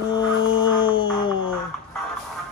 Wow.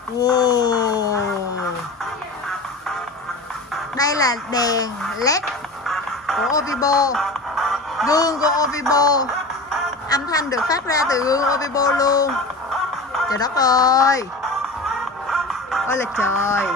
Wow. Đây là đèn led của Ovibo Gương của Ovibo Âm thanh được phát ra từ gương Ovibo luôn. Trời đất ơi. Ôi là trời.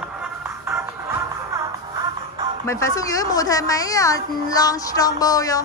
Mình phải xuống dưới mua thêm mấy uh, lon Strongbow vô.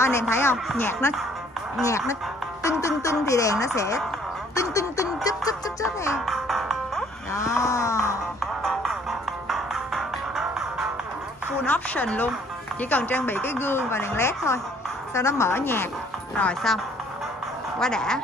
anh em thấy không? Nhạc nó Nhạc nó tưng tưng tưng thì đèn nó sẽ Tưng tưng tưng, chớp chớp chớp chớp nè. Đó. Full option luôn. Chỉ cần trang bị cái gương và đèn led thôi. Sau đó mở nhạc. Rồi xong. Quá đã.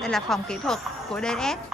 Đây là phòng kỹ thuật của DNS